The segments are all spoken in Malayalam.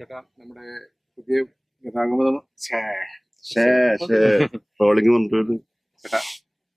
ചേട്ടാ നമ്മുടെ പുതിയ ഗതാഗത ചേട്ടാ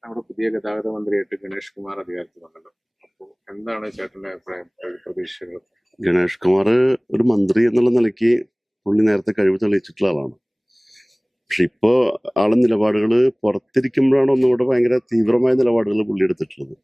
നമ്മുടെ പുതിയ ഗതാഗത മന്ത്രിയായിട്ട് ഗണേഷ് കുമാർ അധികാരത്തിൽ വന്നല്ലോ അപ്പോ എന്താണ് ചേട്ടന്റെ അഭിപ്രായം? പ്ര- പ്രതീക്ഷകൾ? ഗണേഷ് കുമാർ ഒരു മന്ത്രി എന്നുള്ള നിലയ്ക്ക് പുള്ളി നേരത്തെ കഴിവ് തെളിയിച്ചിട്ടുള്ള ആളാണ്. പക്ഷെ ഇപ്പോ ആളെ നിലപാടുകൾ പുറത്തിരിക്കുമ്പോഴാണ് ഒന്നുകൂടെ ഭയങ്കര തീവ്രമായ നിലപാടുകൾ പുള്ളി എടുത്തിട്ടുള്ളത്.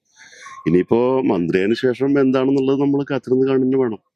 ഇനിയിപ്പോ മന്ത്രിയതിനു ശേഷം എന്താണെന്നുള്ളത് നമ്മൾ കാത്തിരുന്ന് കാണുന്നു വേണം.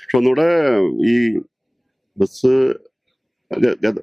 പക്ഷെ ഒന്നുകൂടെ ഈ ബസ്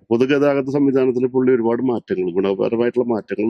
പൊതുഗതാഗത സംവിധാനത്തിൽ പുള്ളി ഒരുപാട് മാറ്റങ്ങൾ ഗുണപരമായിട്ടുള്ള മാറ്റങ്ങൾ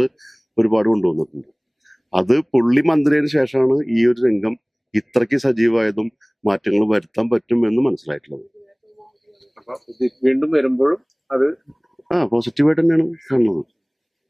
ഒരുപാട് കൊണ്ടുവന്നിട്ടുണ്ട്. അത് പുള്ളി മന്ത്രിയതിനു ശേഷമാണ് ഈ ഒരു രംഗം ഇത്രയ്ക്ക് സജീവമായതും മാറ്റങ്ങൾ വരുത്താൻ പറ്റും എന്ന് മനസ്സിലായിട്ടുള്ളത് വീണ്ടും വരുമ്പോഴും അത് ആ പോസിറ്റീവായിട്ട് തന്നെയാണ് കാണുന്നത്.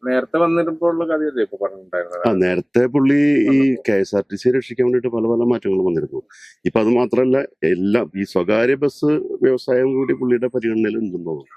നേരത്തെ വന്നിരുമ്പോഴുള്ള കഥയല്ലേ ഇപ്പൊ പറഞ്ഞിട്ടുണ്ടായിരുന്നത്? ആ നേരത്തെ പുള്ളി ഈ K S R T C രക്ഷിക്കാൻ വേണ്ടിയിട്ട് പല പല മാറ്റങ്ങൾ വന്നിരുന്നു. ഇപ്പൊ അത് മാത്രമല്ല എല്ലാം ഈ സ്വകാര്യ ബസ് വ്യവസായം കൂടി പുള്ളിയുടെ പരിഗണനയിൽ ഉണ്ടെന്ന് തോന്നുന്നു.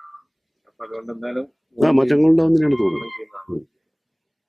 അപ്പൊ അതുകൊണ്ട് എന്തായാലും ആ മാറ്റങ്ങൾ ഉണ്ടാവുന്നതിനാണ് തോന്നുന്നത്.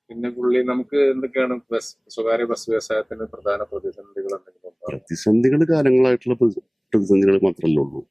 പിന്നെ പുള്ളി നമുക്ക് എന്തൊക്കെയാണ് ബസ് സ്വകാര്യ ബസ് വ്യവസായത്തിന് പ്രധാന പ്രതിസന്ധികൾ എന്തെങ്കിലും പ്രതിസന്ധികൾ കാലങ്ങളായിട്ടുള്ള പ്രതി- പ്രതിസന്ധികൾ മാത്രമല്ലേ ഉള്ളൂ.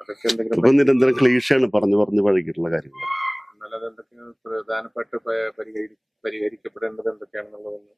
അതൊക്കെ എന്തെങ്കിലും ഇപ്പൊ നിരന്തരം ക്ലീഷയാണ് പറഞ്ഞു പറഞ്ഞു പഴകിയിട്ടുള്ള കാര്യങ്ങൾ എന്തൊക്കെയാണ് പ്രധാനപ്പെട്ട പരിഹരി പരിഹരിക്കപ്പെടേണ്ടത് എന്തൊക്കെയാണെന്നുള്ളതൊന്ന്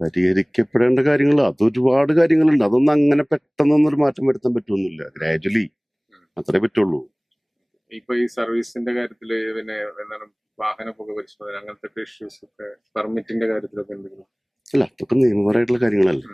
പരിഹരിക്കപ്പെടേണ്ട കാര്യങ്ങൾ അതൊരുപാട് കാര്യങ്ങളുണ്ട്. അതൊന്നും അങ്ങനെ പെട്ടെന്നൊന്നും ഒരു മാറ്റം വരുത്താൻ പറ്റുമെന്നില്ല ഗ്രാജുവലി അത്രേ പറ്റുള്ളൂ. ഇപ്പൊ ഈ സർവീസിന്റെ കാര്യത്തിൽ പിന്നെ എന്താണ് വാഹന പുക പരിശോധന അങ്ങനത്തെ ഇഷ്യൂസ് ഒക്കെ പെർമിറ്റിന്റെ കാര്യത്തിലൊക്കെ എന്തെങ്കിലും? അല്ല അതൊക്കെ നിയമപരമായിട്ടുള്ള കാര്യങ്ങളല്ലേ.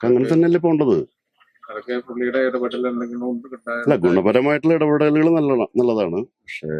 അങ്ങനെ തന്നെയല്ലേ പോണ്ടത്? അതൊക്കെ പുള്ളിയുടെ ഇടപെടൽ എന്തെങ്കിലും അല്ല ഗുണപരമായിട്ടുള്ള ഇടപെടലുകൾ നല്ല നല്ലതാണ്. പക്ഷെ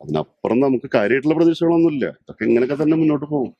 അതിനപ്പുറം നമുക്ക് കാര്യമായിട്ടുള്ള പ്രതീക്ഷകളൊന്നുമില്ല. ഇതൊക്കെ ഇങ്ങനെയൊക്കെ തന്നെ മുന്നോട്ട് പോകും.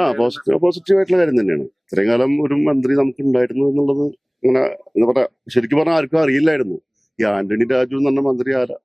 ആ പോസിറ്റീവ് പോസിറ്റീവ് ആയിട്ടുള്ള കാര്യം തന്നെയാണ്. ഇത്രയും കാലം ഒരു മന്ത്രി നമുക്ക് ഉണ്ടായിരുന്നു എന്നുള്ളത് അങ്ങനെ എന്താ പറയാ ശരിക്കും പറഞ്ഞാൽ ആർക്കും അറിയില്ലായിരുന്നു. ഈ ആന്റണി രാജു എന്ന് പറഞ്ഞ മന്ത്രി ആരാ?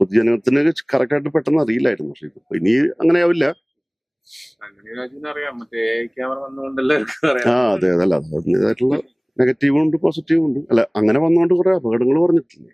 പൊതുജനത്തിന് കറക്റ്റ് ആയിട്ട് പെട്ടെന്ന് അറിയില്ലായിരുന്നു. പക്ഷെ ഇപ്പൊ ഇനി അങ്ങനെ ആവില്ല. ആ അതെ അതല്ല. അതിന്റെതായിട്ടുള്ള നെഗറ്റീവും ഉണ്ട് പോസിറ്റീവും ഉണ്ട്. അല്ല അങ്ങനെ വന്നുകൊണ്ട് കുറെ അപകടങ്ങൾ പറഞ്ഞിട്ടില്ലേ?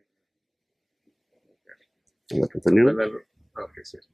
അതൊക്കെ തന്നെയാണ് എന്തായാലും ഓക്കെ ശരി